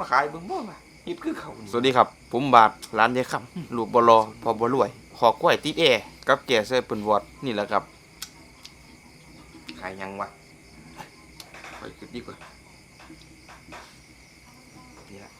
ลองหาของมาขายเบิ่งบ่ว่าเฮ็ดคือเขาสวัสดีครับ ผมบาทร้านยายคำลูกบลอพอบรวยขอกล้วยติดแอร์กับแก่เสื้อปืนวอดนี่แหละครับ ขายหยังวะไปคิดดีกว่านี่ละ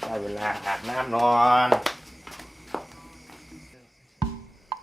ได้เวลาอาบน้ำนอน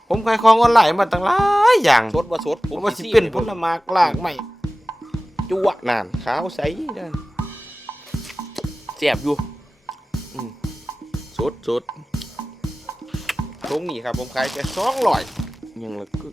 ผมขายของออนไลน์มาตั้งหลายอย่างสดว่าสดผมว่าสิเป็นผลไม้กลากไม่ จุวะนานขาวใสนั่นแซ่บอยู่อืมสดสดตรงนี้ครับผมขายแค่สองร้อยยังละก็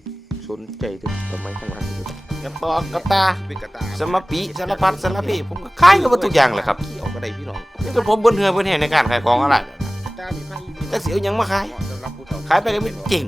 สนใจถึงทำไมข้างหลังอยู่กระปอกกระตาเป็นกระตาสมปีสารพัดสารเพผมก็ขายกันหมดทุกอย่างแหละครับเกี่ยวก็ได้พี่น้องจนผมบนเหือบนแห่งในการขายของอะไรกระตามีไพ่แต่เสียวยังมาขายเหมาะสำหรับผู้เฒ่ขายไปเลยมันเจ๋ง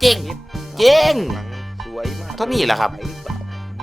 เจ๋งเจ๋งหลังสวยมากเท่านี้แหละครับ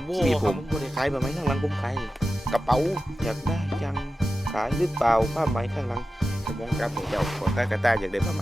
โว้ชีวิตผผมมบ่ได้ขายแบบไหมข้างหลังผมขายกระเป๋าอยากได้ยังขายหรือเปล่าผ้าไหมข้างหลังสมองกับของเจ้าขอใต้กระตาอยากได้ผ้าไหม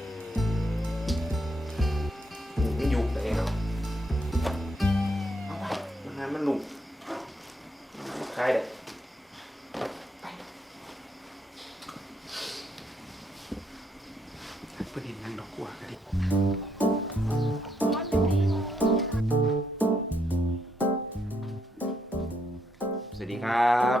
ครับ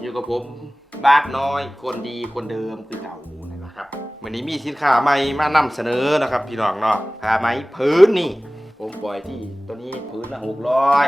อยู่กับผมบาสน้อย คนดีคนเดิมคือเก่านะครับวันนี้มีสินค้าใหม่มานำเสนอนะครับพี่น้องเนาะผ้าไหมพื้นนี่ ผมปล่อยที่ตัวนี้พื้นละหกร้อย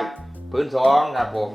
พื้นสองครับผม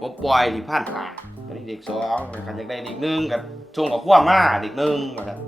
ผมปล่อยที่พันหาตัวนี้เด็กสองนะครับอยากได้เด็กหนึ่งกับช่วงกับขั้วมาเด็กหนึ่งนะครับ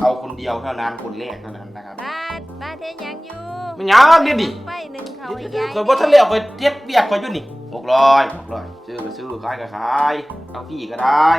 เอาคนเดียวเท่านั้นคนแรกเท่านั้นนะครับบ้านบ้านเทยังอยู่ไม่ยากเนี่ยดิไปหนึ่งเขาเดี๋ยวใหญ่ๆๆคอยว่าทะเลเอาไปเทียบเบียกคอยอยู่นี่ หกร้อยหกร้อยซื้อก็ซื้อขายก็ขาย เอาพี่ก็ได้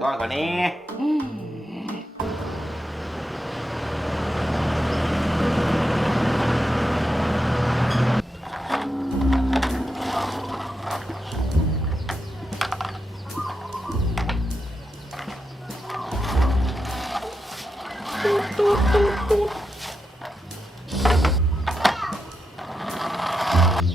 ซอยกว่านี้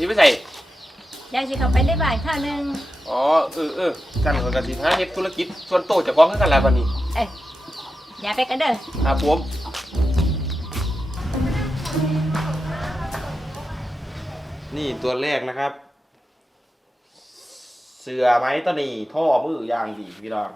ายายเดี๋ยวนี้ไปใส่ยายสิเขาไปได้บ่ายข้าวหนึ่งอ๋อเออเออกันกับกันสิหาเฮ็ดธุรกิจส่วนโตวเจะฟ้าของคือกันแล้วบัดนี้เอ้ยอย่าไปกันเด้อครับผมนี่ตัวแรกนะครับ เสือไหมตัวนี้ท่อมือยางดีพี่น้อง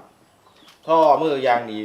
ท่อมือยางดี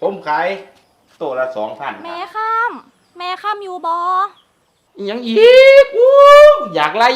ผมขายตัวละสองพันแม่ข้าม แม่ข้ามอยู่บอ ยังอีกอู้อยากไล่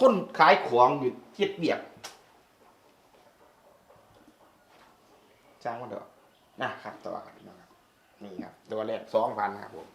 คนขายของอยู่เทียดเบียกจ้างมาเถอะนะครับตัวครับพี่น้องครับนี่ครับ ตัวแรกสองพันครับผม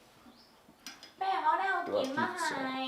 แม่เขาแนวกินมาให้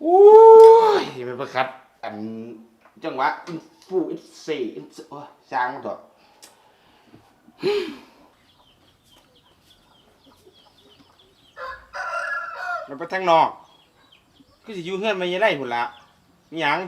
โอ้ยเป็นประคัดอันจังหวะอินฟูอินเซอินเซโอ้ยสร้างมันเถอะ มันไปทางนอกคือสิอยู่เฮือนมายังได้หุ่นละมีหยัง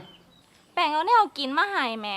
แป้งเอาแนวกินมาให้แหม่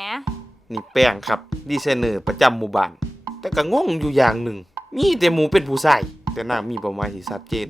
นี่แป้งครับ ดีไซเนอร์ประจำหมู่บ้าน แต่ก็งงอยู่อย่างหนึ่ง มีแต่หมูเป็นผู้ใส่แต่นางมีเป้าหมายที่ชัดเจน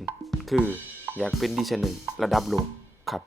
คืออยากเป็นดีไซเนอร์ระดับโลกครับ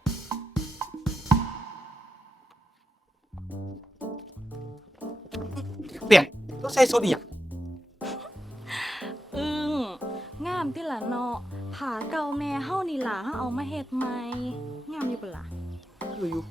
เปลี่ยนต้องใส่สุดอีกอึ้งงามที่ละเนาะ ผาเก่าแม่เฮานี่ล่ะเฮาเอามาเฮ็ดใหม่งามอยู่ปะล่ะคืออยู่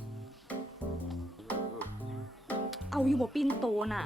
เอาอยู่บ่ปิ่นโตน่ะ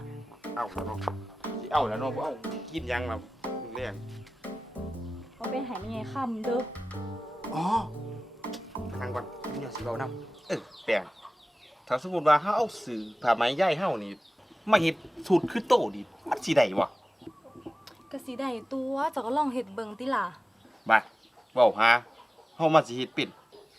เอาแล้วเนาะสิเอาแล้วเนาะบ่เอากินยังแบบเรียกเอาเป็นให้แม่ใหญ่ค่ำเด้ออ๋อทางก่อนเนี่ยวสิเอานำเออแปลงถ้าสมมุติว่าเฮาเอาสื่อผ้าไหมย้ายเฮานี่มาเฮ็ดสูตรคือโตดิมันสิได้บ่ก็สิได้ตัวเจ้าก็ลองเฮ็ดเบิ่งติล่ะ บ่เว้าหาเฮามาสิเฮ็ดเป็น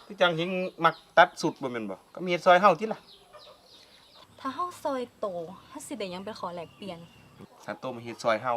คือจังหิงมักตัดสุดบ่แม่นบ่ก็มีเฮ็ดซอยเฮาติล่ะถ้าเฮาซอยโตเฮาสิได้หยังไปขอแลกเปลี่ยนถ้าโตมาเฮ็ดซอยเฮา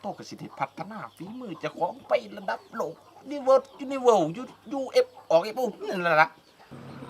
โตก็สิได้พัฒนาฝีมือเจ้าของไประดับโลกนี่เวิร์ดยูนิเวิลยูยูเอฟออกเอฟนั่นล่ะ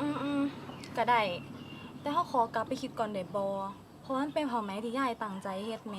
อืมอืมก็ได้ แต่เฮาขอกลับไปคิดก่อนได้บ่เพราะว่ามันเป็นผ้าไหมที่ยายตั้งใจเฮ็ดแหม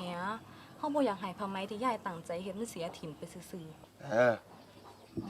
เฮาบ่อยากให้ผ้าไหมที่ยายตั้งใจเฮ็ดมันเสียถิ่มไปซื่อ เออ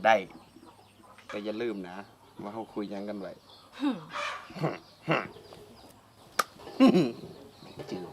ได้แต่อย่าลืมนะ ว่าเขาคุยยังกันไว้จือ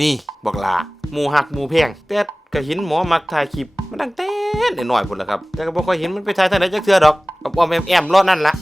นี่บอกลาหมูหักหมูแพงแต่ก็เห็นหมอมักถ่ายคลิปมันตั้งแต่น้อยๆพุ่นละครับ แต่ก็บ่ค่อยเห็นมันไปถ่ายทางไหนจักเทื่อดอกอ้อมแอมๆรอดนั่นละ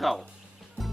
เก่า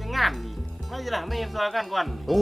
ยังงานนี่มาสิล่ะไม่เห็นซอยกันก่อนโอ้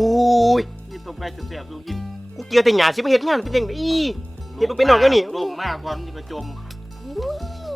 ยนี่ต้มไก่แซ่บๆดูกินกูเกี่ยวแต่หยาสิไปเฮ็ดงานเป็นจังได๋เฮ็ดบ่เป็นหรอกเดี๋ยวนี้ลงมาก่อนนี่ก็จม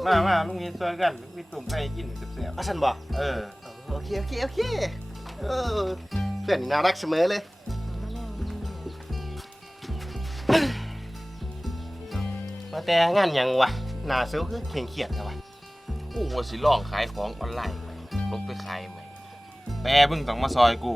มามาลุงเห็นซอยกันมีต้มไก่กินแซ่บว่าซั่นบ่ๆเออโอเคโอเคโอเคเออเพื่อนนี่น่ารักเสมอเลยมาแต่งานหยังวะหน้าเซลคือเข่งเครียดแล้ววะกูว่าสิลองขายของออนไลน์ไหม ลงไปขายไหมแปรเพิ่งต้องมาซอยกู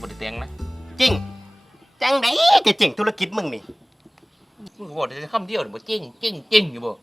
บ่ได้แต่งนะจริง จังได๋ก็เจ๋งธุรกิจมึงนี่มึงก็บอกได้คำเดียวนี่บ่จริงจริงจริงอยู่บ่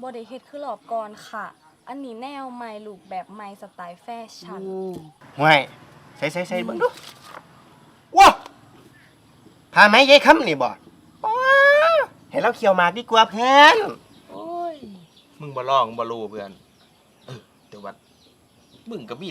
บ่ได้เฮ็ดคือรอบก่อนค่ะ อันนี้แนวใหม่รูปแบบใหม่สไตล์แฟชั่น ห่วยใส่ๆๆเบิ่งดูว้าพาไหมยายคำนี่บ่ป๊าให้เราเคี่ยวหมากดีกว่าเพื่อน โอ้ย มึงบ่ลองบ่รู้เพื่อนเออ แต่ว่ามึงก็มี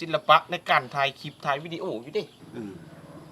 ศิลปะในการถ่ายคลิปถ่ายวิดีโออยู่เด้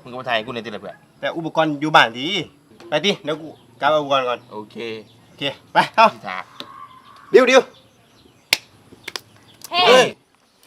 มึงก็มาถ่ายให้กูในอยติละเพื่อนแต่อุปกรณ์อยู่บ้านดีไปดิเดี๋ยวกูกลับเอาอุปกรณ์ก่อนโอเคโอเคไปเข้าสิทาดิวดิวเฮ้เฮ้ย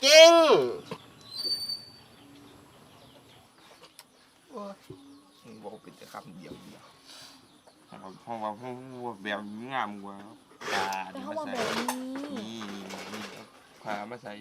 จริงมึงบอกเป็นแต่คำเดียวเดียวห้องว่าห้องว่าแบบงามกว่าตาแต่นี่เขามาว่าใส่แบบนี้ นี่นี่ เอาพามาใส่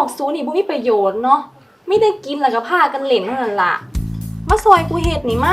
วกซูนี่บ่มีประโยชน์เนาะไม่ได้กินแล้วก็พากันเล่นเท่านั้นล่ะ มาซอยกูเฮ็ดนี่มา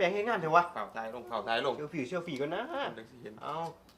ป็นไดงามบออู้แปลงให้งานเถอะวะเฝ้าท้ายลงเฝ้าท้ายลงเชื่อฝีเชื่อฝีก่อนนะเดี๋ยวสิเห็นเอา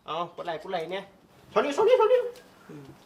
เอากดไลค์กดไลค์เนี่ยชนนี้ชนนี้ชนนี้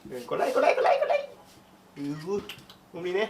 เออกดไลค์กดไลค์กดไลค์กดไลค์อือมึงมีเนี่ย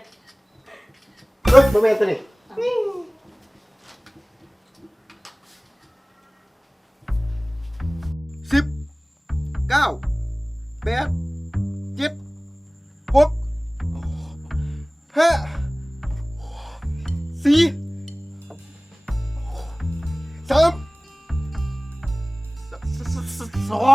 เฮ้ยมาเมนตัวนี้สิบเก้าแปด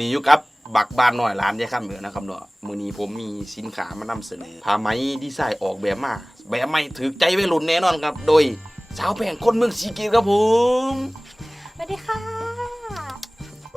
นี้อยู่กับบักบานหน่อยร้านยายข้ามเหนือนะครับเนาะมื้อนี้ผมมีสินค้ามานำเสนอผ้าไหมดีไซน์ออกแบบมาแบบใหม่ถือใจวัยรุ่นแน่นอนครับ โดยสาวแป้งคนเมืองสีเกตครับผมสวัสดีค่ะ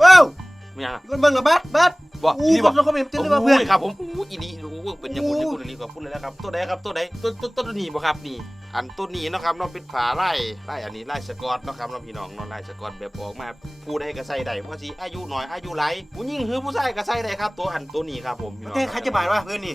ว้าวไม่ยังอะคนเบิ่งเหรอบัสบัส บอกอู้พี่บอกคนเขาเป็นตื้นเลยว่าเพื่อนโยครับผมอู้อีนี่โอ้โหเป็นอยังพูดอยังพูดอันนี้ก็พูดเลยนะครับตัวใดครับตัวใดตัวตัวตัวนี้บ่ครับนี่ อันตัวนี้เนาะครับเนาะเป็นฝาไล่ไล่อันนี้ไล่สกอตเนาะครับเนาะพี่น้องเนาะไล่สกอตแบบออกมาผู้ใดก็ใส่ได้เพราะสิอายุน้อยอายุหลายผู้หญิงหรือผู้ชายก็ใส่ได้ครับ ตัวอันตัวนี้ครับผมพี่น้องเต้ใครจะบาทวะเพื่อนนี่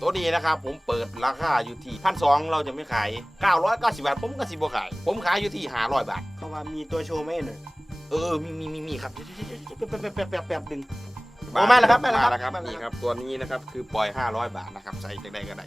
ตัวนี้นะครับผมเปิดราคาอยู่ที่พันสองเราจะไม่ขาย 990 บาท ผมก็สิบ่ขาย ผมขายอยู่ที่500บาทเขาว่ามีตัวโชว์ไหมหน่อยเออมีมีมีมีครับแป๊บแป๊บแป๊บแป๊บแป๊บแป๊บหนึ่ง โอ้มาแล้วครับมาแล้วครับแล้วครับมาแล้วนี่ครับตัวนี้นะครับคือปล่อย 500 บาทนะครับใส่จากใดก็ได้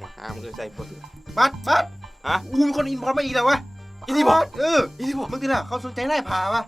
มาห้ามคือใส่ปกติบัสบัสฮะอู้มีคนอินพอร์ตมาอีกแล้ววะอีนี่บอกเอออีนี่บอกเมื่อกี้น่ะเขาสนใจไล่ผ่าวะ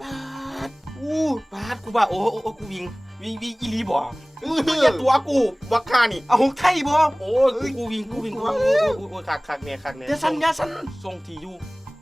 อู้บาทกูบ้าโอ้โอ้โอ้กูวิงวิงวิงอีลีบอกเอมึงออย่าตัวกูบักค่านี่เอาไทยบ่โอ้ยกูกูวิงกูวิงกูว่าโอ้โอ้โอ้คักคักเนี่ยคักเนี่ยอย่าสั่นอย่าสั่นส่งทียู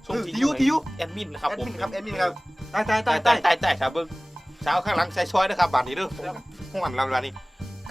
ส่งเออทีทียูทียูแอดมินนะครับแอดผมมินครับแอดมินครับตายตายตาตายยตาตายยตายตายครับเบิ้ง เช้าข้างหลังใส่ซอยนะครับบาทนี้เด้อห้วนเราละนี่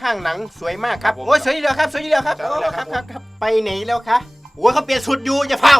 ข้างหนังสวยมากครับครับผมโอ้ยสวยดีแล้วครับสวยดีแล้วครับสวยดีแล้วครับโอ้ครับครับไปไหนแล้วคะโอ้ยเขาเปลี่ยนสุดอยู่อย่าเฝ้า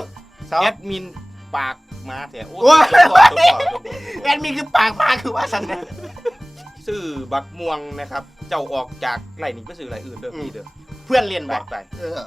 สาว แอดมินปากมาแต่โอ้โอ้ยยแอดมินคือปากมาคือว่าสันนะ ซื้อบักม่วงนะครับ เจ้าออกจากไรนี่ไปซื้อไรอื่นเด้ออืม พี่เด้อเพื่อนเรียนไปบอกไปเออ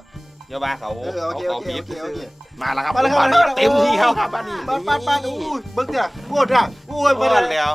เดี๋ยวบ้าเขาเออโอเคโอเขาเคบีโอบเคโอเค มาแล้วครับมาแล้วครับบ้านนี้มาแล้วเต็มที่ครับครับบ้านนี้ปาดปาดปาดอู้ยเบิ้งเถอะโคตรอะอู้ยเมื่เบิ้องแล้ว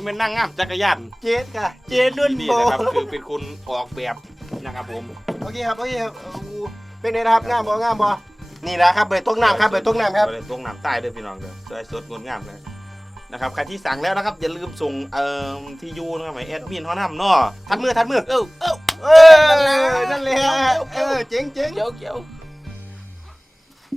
มันเป็นนั่งงามจักรยานเจ็ดค่ะ เจ็ดรุ่นนี่โบนะครับ คือเป็นคนออกแบบนะครับผม โอเคครับโอเคครับอู้เป็นไงนะครับงามบ่งามบ่นี่นะครับเบิดตกน้ำครับเบิดตกน้ำครับเลยตรงน้ำใต้เด้อพี่น้องเด้อสวยสดงดงามเลยนะครับใครที่สั่งแล้วนะครับอย่าลืมส่งเอ่อที่ยูนะครับให้แอดมินเขาทำเนาะทัดมือทัดมือเออเออเออนั่นแหละเออเจ๋งเจ๋งเกี่ยวเกี่ยว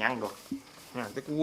ยังดอกยังแต่กู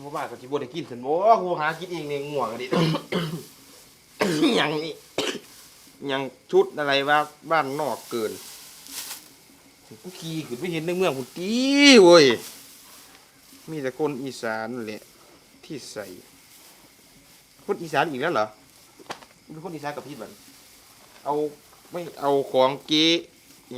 บ่บ้าก็สิบ่ได้กินซั่นบ่กูหากินเองในง่วงอะดิยังนี่ยังชุดอะไรว่าบ้านนอกเกินกูขี่ขึ้นไปเห็นในเมืองพุ่นตีเว้ย มีแต่คนอีสานนั่แหละที่ใส่คนอีสานอีกแล้วเหรอเป็นคนอีสานกับพี่บันเอาไม่เอาของเก๊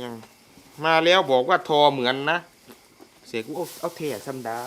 ยังมาแล้วบอกว่าทอเหมือนนะ เสียกูเอาเอาเทซ้ำได้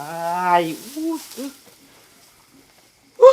อู้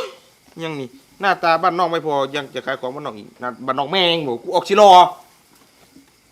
ยังนี่หน้าตาบ้านนอกไม่พอยังจะขายของบ้านนอกอีกน้าบ้านนอกแม่งบอกกูออกชิรอ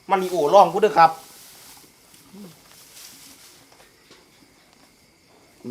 มันมีโอ้ร่องกูด้วยครับ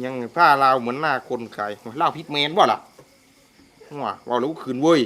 ยังผ้าลาวเหมือนหน้าคนขายลาวพิษเมนบ่ล่ะว้าว่าแล้วกูคืนเว้ย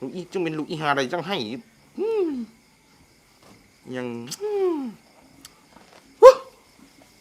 ลูกอีจังเป็นลูกอีหาอะไรจังให้ยัง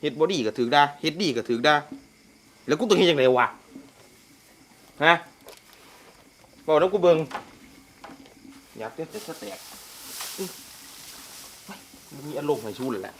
เฮ็ดบอดี้ก็ถือได้เฮ็ดดีก็ถือได้แล้วกูต้องเฮ็ดยังไงวะฮะบอกแล้วกูเบิ่งอยากเต้นเต้นแตกมันมีอารมณ์ให้ชูเลยแหละ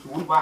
ชูปะ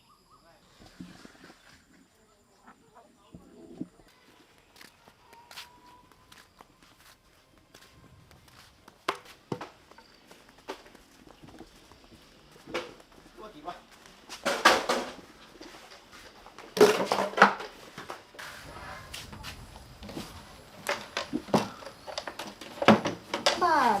บาท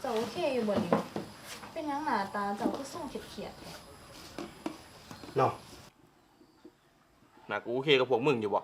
เจ้าโอเคอยู่บ่นี่เป็นห ยังหน้าตาเจ้าก็ส่งเขียดๆแท้เนาะน่ะกูโอเคกับพวกมึงอยู่บ่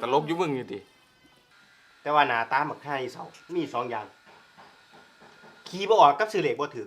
ตลกอยู่มึงอยู่ติแต่ว่าหน้าตาหมักให้เสามีสองอย่าง ขี่บ่ออกกับซื้อเหล็กบ่ถือ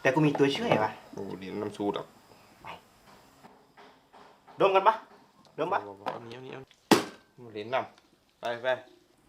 แต่กูมีตัวช่วยวะโอ้นี่น้ำสูดอะดมกันปะดมปะเอานี้เอานี้เอามาเล่นน้ำไปไป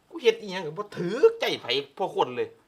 กูเฮ็ดอีหยังก็บ่ถือใจไผพ่อคนเลยเฮ็ด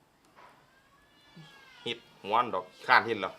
หัวอันดอกข้านเฮ็ดแล้ว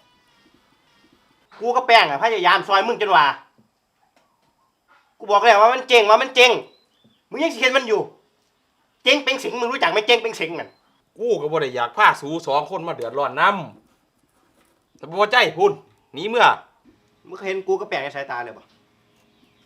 กูก็แป้งอะพยายามซอยมึงจนว่า กูบอกแล้วว่ามันเจ๋งว่ามันเจ๋งมึงยังสิเห็นมันอยู่ เจ๋งเป็นสิงมึงรู้จักไหมเจ๋งเป็นสิงนั่นกูก็บ่ได้อยากพาสูสองคนมาเดือดร้อนนํแต่บ่ใจพุ่นหนีเมื่อมึงเคยเห็นกูก็แป้งในสายตาเลยปะ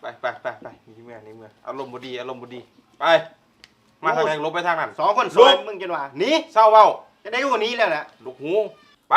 ไปไปไปไปหนีเมื่อหนีเมื่ออารมณ์บ่ดีอารมณ์บ่ดีไปมาทางไหนลบไปทางนั้นสองคนซอยมึงจนว่าหนีเศร้าเว้าจะได้กูหนี้แล้วแหละลูกหู ไป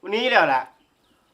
กูหนี้แล้วแหละ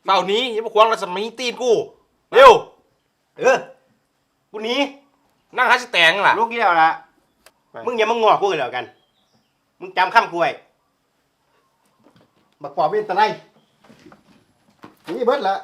เฝ้าหนี้อย่ามาขวางรัศมีตีนกู เร็ว เออกูหนี้นั่งหาสิแตงล่ะลูกนี้แล้วละไป มึงอย่ามางอกูกันแล้วกัน มึงจำคำกูไว้บักปอบเป็นตะไลนี่เบิดละ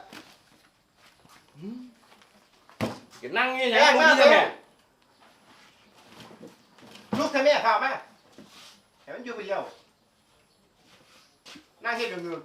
อย่านั่งนี่แม่นะงมึงมากนี่เลแม่ยลูกทำแม่ข่าวมาแต่มันอยู่ไปเดียว นั่งเฮ็ดอยู่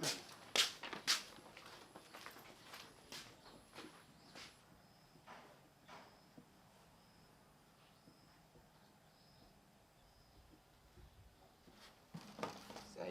ใส่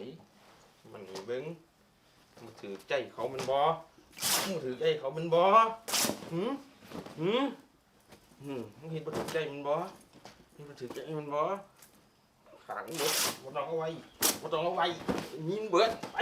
มันนี่เบิ้งมึงถือใจเขามันบ่มึงถือใจเขามันบ่หืมหืมหืมมึงเห็นบ่ถือใจมันบ่เห็นบ่ถือใจมันบ่ขังเบิดบ่ต้องเอาไว้ พอต้องเอาไว้ยิงเบิดไป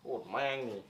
โคตรแม่งนี่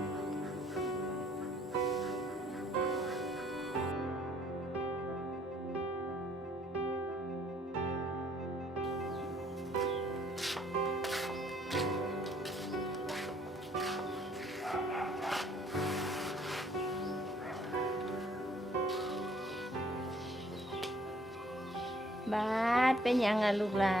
บาดเป็นยังอะลูกหลา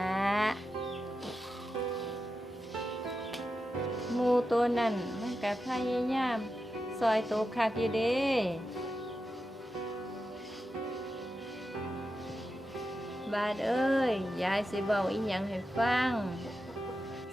หมูตัวนั่นมันก็พยายามซอยโตวคักอยู่เด้บาดเอ้ย ยายสิเบาอีหยังให้ฟัง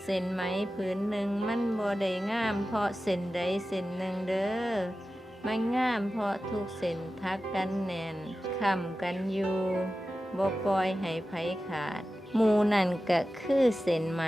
เส้นไหมผืนหนึ่งมันบ่ได้งาม เพราะเส้นใดเส้นหนึ่งเด้อ มันงามเพราะทุกเส้นทักกันแน่นค้ำกันอยู่ บ่ปล่อยให้ไผขาด หมูนั่นก็คือเส้นไหม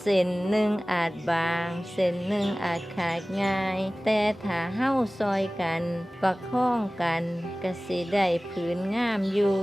เส้นหนึ่งอาจบาง เส้นหนึ่งอาจขาดง่าย แต่ถ้าเฮาซอยกัน ประคองกันก็สิได้ผืนงามอยู่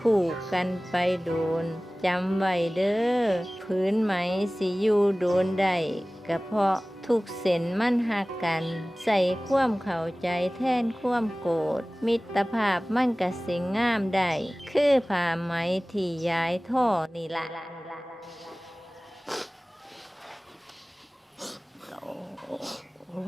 คู่กันไปโดน จำไว้เด้อพื้นไหมสิอยู่โดนได้ก็เพราะ ทุกเส้นมั่นหักกัน ใส่ความเข้าใจแทนความโกรธมิตรภาพมั่นก็สิงงามได้คือผ้าไหมที่ย้ายท่อนี่ละ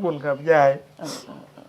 บุญครับยาย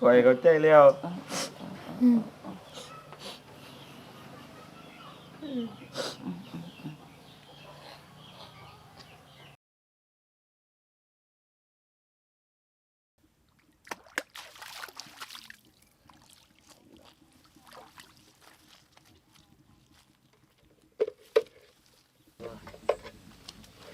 คอยเข้าใจแล้ว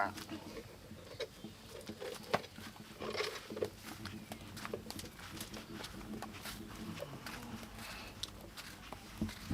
ปาก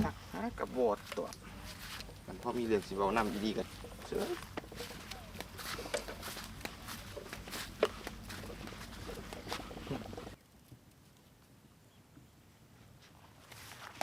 นักหากระโบดตัว มันพอมีเรื่องสิเบาน้ำดีๆกันเสือ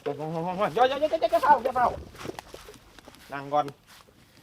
เดี๋ยวเดี๋ยวเดี๋ย้อยย้อยวเดี๋ยวเดี๋ยวเดี๋ยวเดี๋ยวนั่งก่อน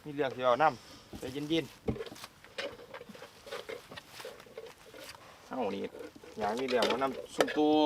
มีเรื่องสิเบาน้ำใจเย็นๆ มีเรื่องว่าน้ำซุปตัว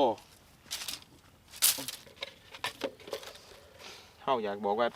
เฮาอยากบอกว่า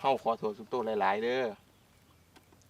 เฮาขอโทษซุปตัวหลาย ๆเด้อ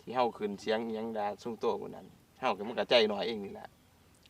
ที่เฮาขึ้นเสียงยังดาซุปตัวคนนั้นเฮาก็มันก็ใจหน่อยเองนี่แหละ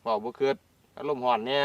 บอกบ่เกิดอารมณ์ร้อนเนี่ย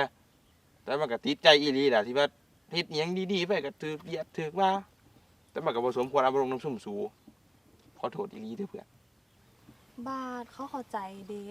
แต่มันก็ติดใจอีหลีล่ะที่ว่าเฮ็ดอิหยังดีๆไปก็ถือเหยียบถือว่า แต่มันก็บ่สมควรเอามาลงน้ำซุ่มสูขอโทษอีหลีเด้อเพื่อนบาดเขาเข้าใจเด้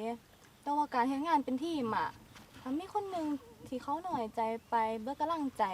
แต่ว่าการเฮ็ดงานเป็นทีมอะ มันมีคนหนึงที่เขาหน่อยใจไปเบิดกำลังใจ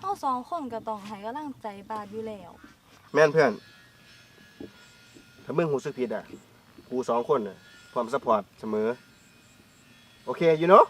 เฮาสองคนก็ต้องให้กำลังใจบาดอยู่แล้ว แม่นเพื่อน ถ้ามึงหูสึกผิดอะกูสองคนน่ะพร้อมซัพพอร์ตเสมอ โอเค you know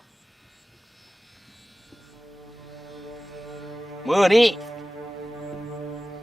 มื้อนี้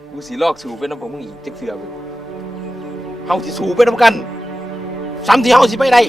กูสิลอกสู่เป็นน้ำของมึงอีกจักเทื่อเบิ่งเฮาสิสู่ไปนำกันซ้ำที่เฮาสิไปได้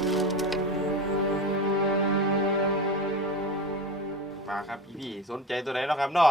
พี่พี่ๆสนใจตัวไหนเนาะครับเนาะ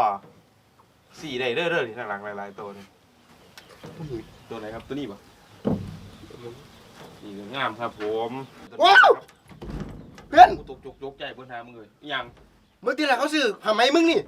สี่ได้เด้อเด้อที่ทางหลังหลายๆตัวนี่ตัวไหนครับตัวนี้ปะนี่ก็งามครับผมว้าวเพื่อนกูตกจกจกใจเพิ่นหามึงเลยอิหยังเมื่อที่แรกเขาซื้อผ้าไหมมึงนี่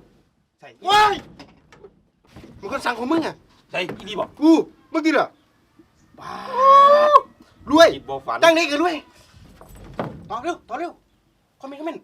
ใช่ว้ายมึงคนสั่งของมึงอะใช่อีนี่บอกกูเมื่อกี้เหรอว้าวรวยคิดบ่ฝันตั้งนี้กันรวยต่อเร็วต่อเร็วคอมเมนต์คอมเมนต์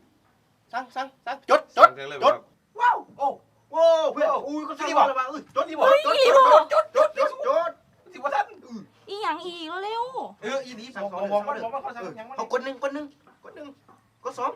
สั่งสั่งสั่งจดจดสั่งจังเลยจบ่ดครับว้าวโอ้โอ้เพื่อนอุ้ยก็สั่งนี่บอกเลยว่าเอ้ยจดนี่บอกจดจดจดจดจดจดสิว่าท่านอีหยังอีกเร็วเอออีนี่บอกบอกบอกบอกบอกเขาสั่งหยังมันเอาคนหนึ่งคนหนึ่งคนหนึ่งคนสอง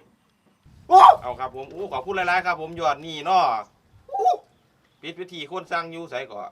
โอ้เอาครับผมอู้ขอบคุณหลายๆครับ ผมยอดนี่เนาะปิดวิธีคนสั่งอยู่ใส่ก่อน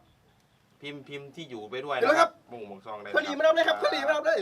พิมพ์พิมพ์ที่อยู่ไปด้วยนะครับมุ่งหมองซองได้เพื่อนดีมารับเลยครับเพื่อนดีมารับเลย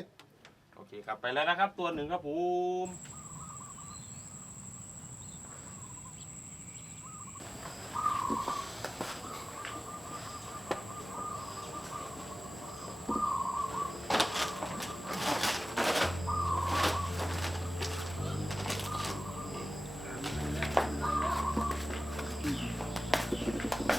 โอเคครับไปแล้วนะครับ ตัวหนึ่งครับผม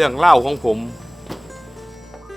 รื่องเล่าของผม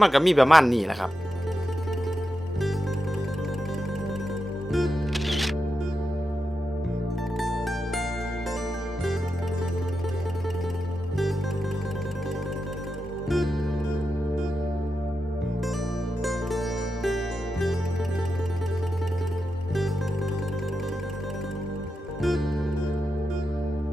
มันก็มีประมาณนี้แหละครับ